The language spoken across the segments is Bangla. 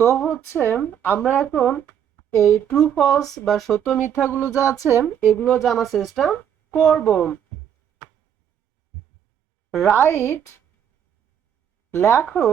তো হচ্ছে আমরা এখন এই ট্রু ফলস বা সত্য, মিথ্যাগুলো যা আছে, এগুলো জানার চেষ্টা করব। রাইট লেখো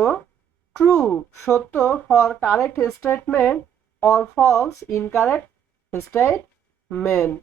ট্রু সত্য for correct statement or false incorrect statement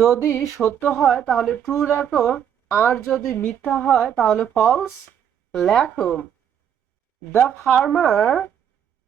যদি সত্য হয়, তাহলে ট্রু লেখো, আর যদি মিথ্যা হয়, তাহলে ফলস লেখো। The farmer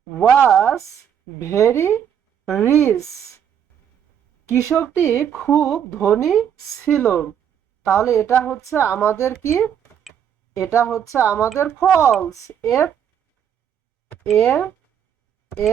was very rich কৃষকটি খুব ধনী ছিল। তাহলে এটা হচ্ছে আমাদের কি? এটা হচ্ছে আমাদের false F A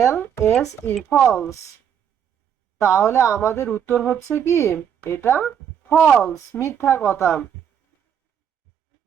L S E false তাহলে আমাদের উত্তর হচ্ছে কি? এটা ফলস মিথ্যা কথা।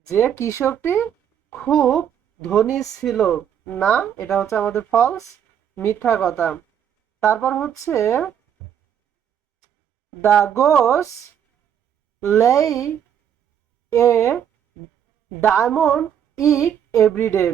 যে কৃষকটি খুব ধনী ছিল না, এটা হচ্ছে আমাদের ফলস মিথ্যা কথা। তারপর হচ্ছে দ্য গোস লেই এ ডায়মন্ড ইক এভরিডে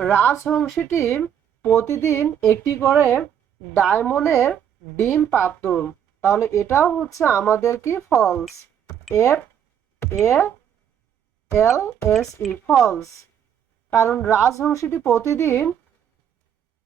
রাজহংসীটি প্রতিদিন একটি করে ডায়মন্ডের ডিম পাত তাহলে এটাও হচ্ছে আমাদের কি? False F, A L S E false কারণ রাজহংসীটি প্রতিদিন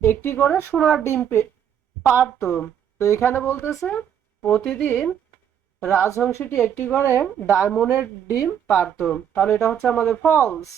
একটি করে সোনার ডিম পারত। তো এখানে বলতেছে, প্রতিদিন রাজহংসীটি একটি করে ডায়মন্ডের ডিম পারত। তাহলে এটা হচ্ছে আমাদের ফলস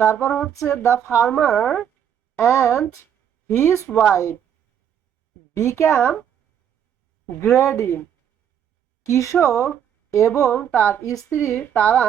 তারপর হচ্ছে the farmer and his wife became greedy কৃষক এবং তার স্ত্রী তারা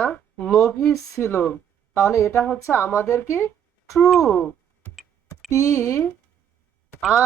লোভী ছিল। তাহলে এটা হচ্ছে আমাদের কি? True P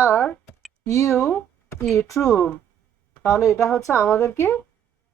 R U E true তাহলে এটা হচ্ছে আমাদের কি?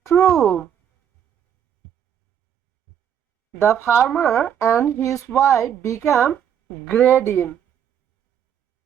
True the farmer and his wife became greedy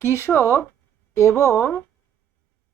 কৃষক এবং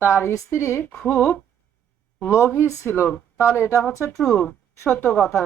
তার স্ত্রী খুব লোভী ছিল। তাহলে এটা হচ্ছে ট্রু সত্য কথা।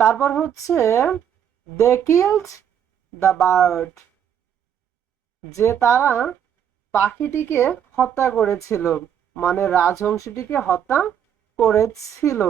তারপর হচ্ছে দে কিলড দ্য বার্ড যে তারা পাখিটিকে হত্যা করেছিল মানে রাজহংসীটিকে হত্যা করেছিল।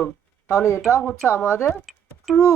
তাহলে এটা হচ্ছে আমাদের ট্রু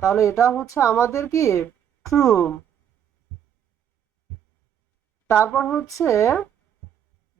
তাহলে এটা হচ্ছে আমাদের কি? ট্রু তারপর হচ্ছে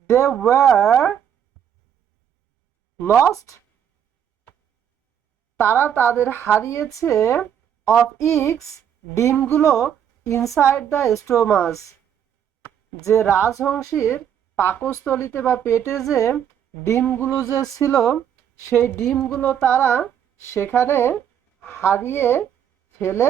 দে ওয়ার লস্ট তারা তাদের হারিয়েছে অফ ইক্স ডিমগুলো ইনসাইড দ্য স্টোমাস যে রাজহংসীর পাকস্থলিতে বা পেটে যে ডিমগুলো যে ছিল, সেই ডিমগুলো তারা সেখানে হারিয়ে ফেলে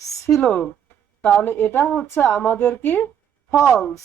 ছিল তাহলে এটা হচ্ছে আমাদের কি? ফলস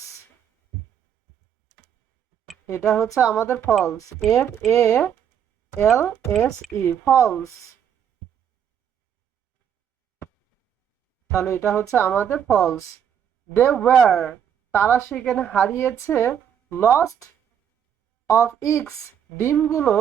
এটা হচ্ছে আমাদের false F A L S E false তাহলে এটা হচ্ছে আমাদের ফলস দে ওয়ার তারা সেখানে হারিয়েছে লস্ট অফ ইক্স ডিমগুলো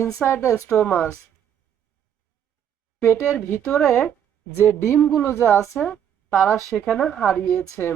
ইনসাইড দ্য স্টোমাস পেটের ভিতরে যে ডিমগুলো যে আছে, তারা সেখানে হারিয়েছে।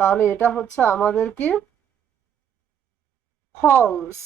তাহলে এটা হচ্ছে আমাদের কি? ফলস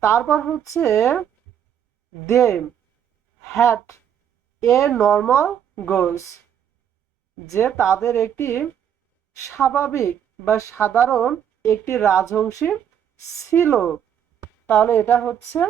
তারপর হচ্ছে দে হ্যাট এ নর্মাল গোস যে তাদের একটি স্বাভাবিক বা সাধারণ একটি রাজহংসী ছিল। তাহলে এটা হচ্ছে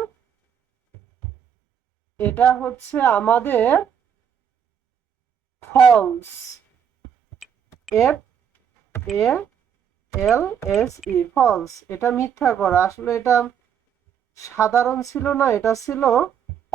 এটা হচ্ছে আমাদের false A L S E false এটা মিথ্যা করা। আসলে এটা সাধারণ ছিল না, এটা ছিল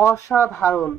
অসাধারণ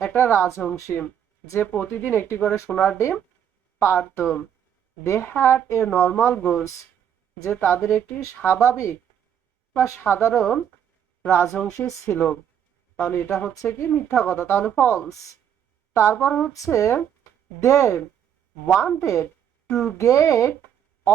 একটা রাজহংসী যে প্রতিদিন একটি করে সোনার ডিম পারত দে হ্যাড এ নর্মাল গোস যে তাদের একটি স্বাভাবিক বা সাধারণ রাজহংসী ছিল। তাহলে এটা হচ্ছে কি মিথ্যা কথা? তাহলে ফলস তারপর হচ্ছে they wanted to get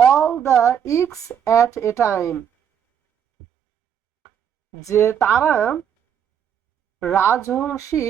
all the eggs at a time যে তারা রাজহংসী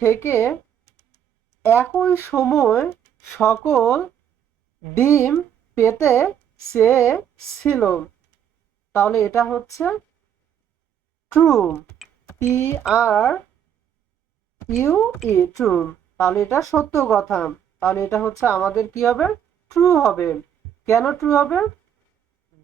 থেকে একই সময় সকল ডিম পেতে চেয়েছিল। তাহলে এটা হচ্ছে true P R U E true তাহলে এটা সত্য কথা। তাহলে এটা হচ্ছে আমাদের কি হবে? ট্রু হবে। কেন ট্রু হবে?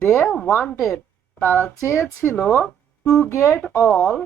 দে ওয়ান্টেড তারা চেয়েছিল টু গেট অল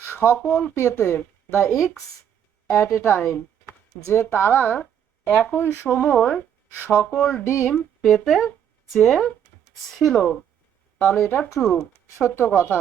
সকল পেতে the eggs at a time যে তারা একই সময় সকল ডিম পেতে চেয়েছিল। তাহলে এটা ট্রু সত্য কথা।